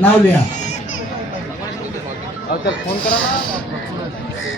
नाव लिहा फोन करा ना.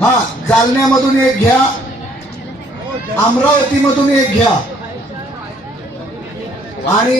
हा जालन्यामधून एक घ्या. अमरावतीमधून एक घ्या. आणि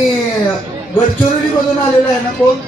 गडचिरोली मधून आलेला आहे ना कोण?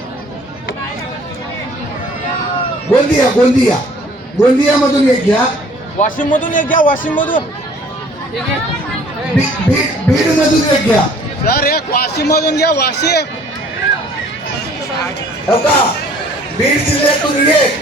गोंदिया गोंदिया. गोंदिया मधून एक घ्या. वाशिम मधून एक घ्या वाशिम मधून बीड मधून एक घ्या. सर एक वाशिम मधून घ्या वाशिम. हो का? बीड जिल्ह्यातून एक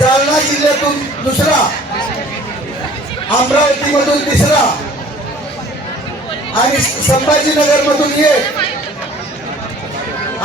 जालना जिल्ह्यातून दुसरा अमरावतीमधून तिसरा आणि संभाजीनगर मधून एक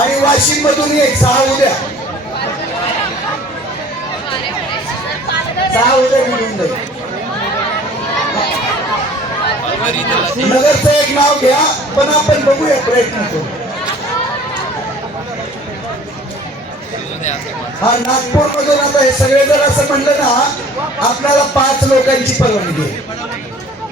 आणि वाशिम मधून एक. सहा उद्या. सहा उद्या मिळून जाईल. नगरचं एक नाव घ्या पण आपण बघूया प्रयत्न करू. हा नागपूर मधून आता हे सगळे जर असं म्हणलं ना आपल्याला पाच लोकांची परवानगी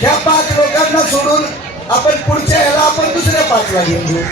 ह्या पाच लोकांना सोडून आपण पुढच्या ह्याला आपण दुसऱ्या पाचला घेऊन घेऊ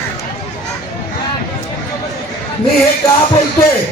मी हे का बोलतोय?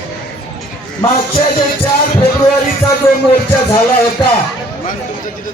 मागच्या जे चार फेब्रुवारीचा जो मोर्चा झाला होता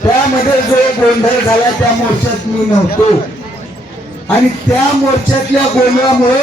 त्यामध्ये जो गोंधळ झाला त्या मोर्चात मी नव्हतो. आणि त्या मोर्चातल्या गोंधळामुळे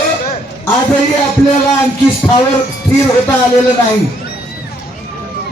आजही आपल्याला आणखी स्थावर स्थिर होता आलेलं नाही.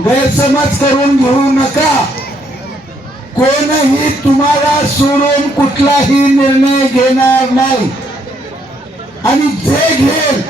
गैरसमज करून घेऊ नका. कोणही तुम्हाला सोडून कुठलाही निर्णय घेणार नाही. आणि जे घेल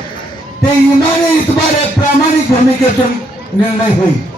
ते इमाने इतबारे प्रामाणिक भूमिकेतून निर्णय होईल.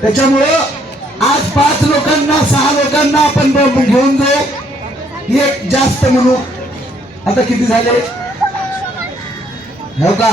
त्याच्यामुळं आज पाच लोकांना सहा लोकांना आपण घेऊन जाऊ. एक जास्त म्हणू. आता किती झाले? हो का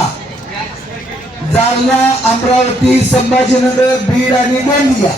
जालना अमरावती संभाजीनगर बीड आणि गोंदिया.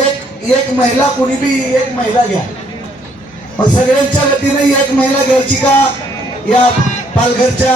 एक एक महिला कोणी बी एक महिला घ्या. मग सगळ्यांच्या वतीने एक महिला घ्यायची का? या पालघरच्या?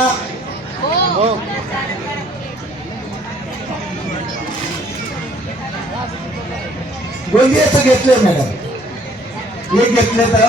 गोंदियाचं घेतलंय मॅडम. एक घेतलं तर.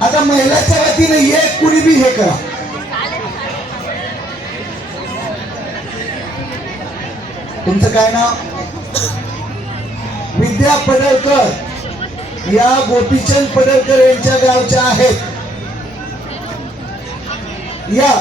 आता महिलाच्या वतीने एक कुणी बी हे करा. तुमचं काय नाव? विद्या पडळकर. या गोपीचंद पडळकर यांच्या गावच्या आहेत. या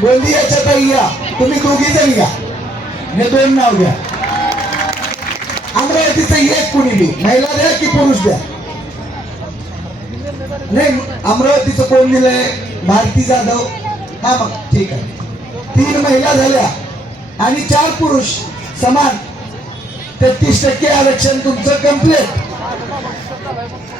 गोंदियाच्या ताई या. तुम्ही दोघी जण या. हे दोन नाव घ्या अमरावतीचं एक कुणी बी. महिला द्या की पुरुष द्या? नाही अमरावतीचं कोण दिलंय? भारती जाधव. हा मग ठीक आहे. तीन महिला झाल्या आणि चार पुरुष समान. तेहतीस टक्के आरक्षण तुमचं कंप्लीट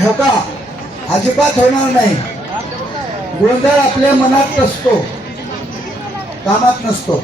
हो अजिबात होणार नाही. गोंधळ आपल्या मनात नसतो. कामात नसतो.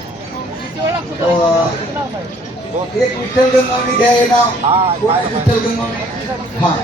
एक विठ्ठल गंगावणी घ्या हे नाव. विठ्ठल गंगावणी हा.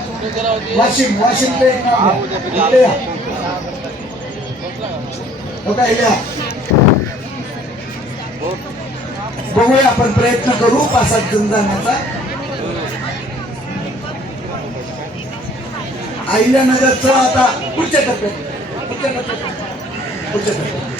वाशिम वाशिमचं एक नाव घ्या. या. हो का बघूया आपण प्रयत्न करू पाच सात जण जाण्याचा अहिल्यानगरचं आता. पुढच्या टप्प्यात. पुढच्या टप्प्यात. पुढच्या टप्प्यात.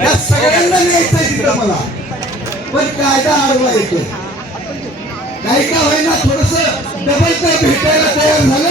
या सगळ्यांना न्यायचंय तिथं मला. पण कायदा आडवा येतोय. काही का होईना थोडस डबल तर भेटायला तयार झालं.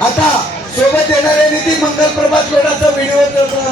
आता सोबत येणाऱ्या निधी मंगल प्रभात लोडाचा व्हिडिओ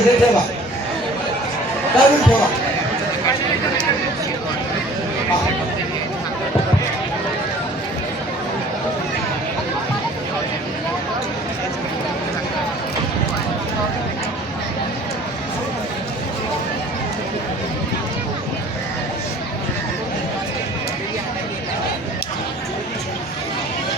हे ठेवा. काढून ठेवा.